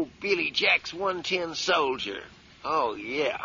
old Billy Jack's 110 soldier. Oh, yeah.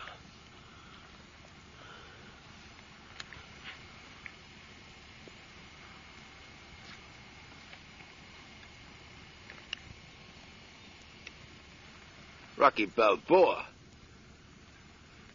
Rocky Balboa.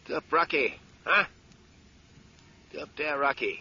What's up, Rocky? Huh? What's up there, Rocky?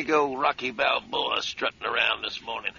Big old Rocky Balboa strutting around this morning.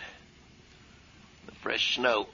The fresh snow.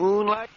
Moonlight.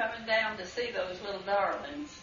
Coming down to see those little darlings.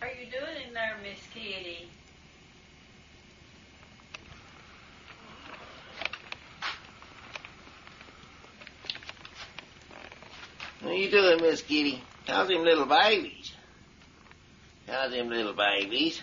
How you doing in there, Miss Kitty? How you doing, Miss Kitty? How's them little babies? How's them little babies?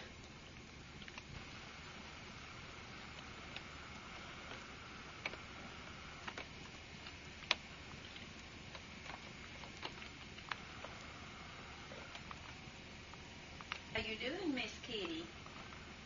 You doing, Miss Kitty?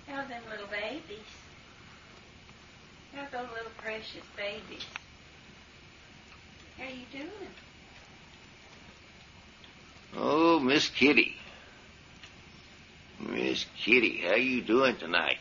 How's them little babies? How's those little precious babies? How you doing? Oh, Miss Kitty. Miss Kitty, how you doing tonight?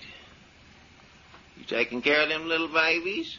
You taking care of them little babies?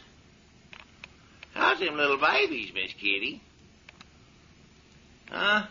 How's them little babies, Miss Kitty? Huh?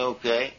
Okay.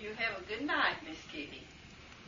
You have a good night, Miss Kitty.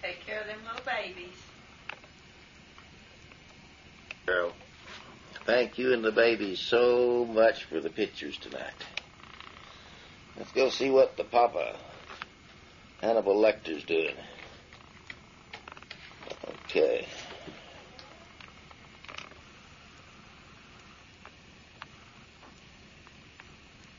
Take care of them little babies. Girl. Thank you and the babies so much for the pictures tonight. Let's go see what the Papa Hannibal Lecter's doing. Okay.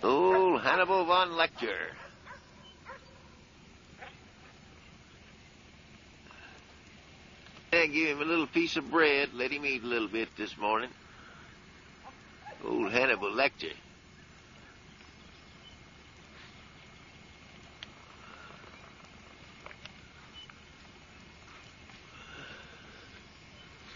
Old Hannibal von Lecter. I give him a little piece of bread, let him eat a little bit this morning. Old Hannibal Lecter.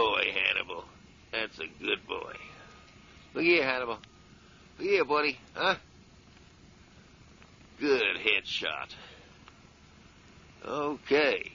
Boy, Hannibal. That's a good boy. Look here, Hannibal. Look here, buddy. Huh? Good headshot. Okay.